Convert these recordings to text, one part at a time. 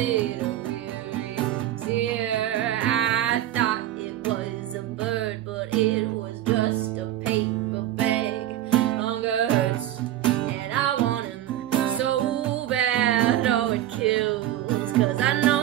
little weary dear. I thought it was a bird, but it was just a paper bag. Hunger hurts, and I want him so bad. Oh, it kills, cause I know.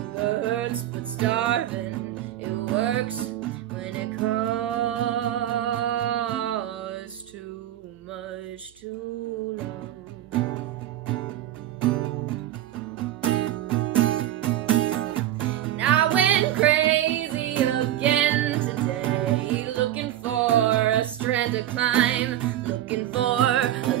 to climb, looking for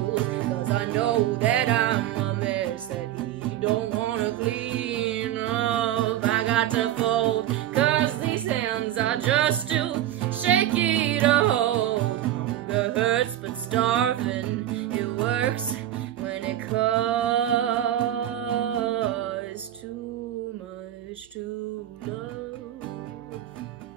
Cause I know that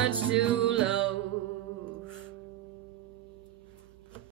much to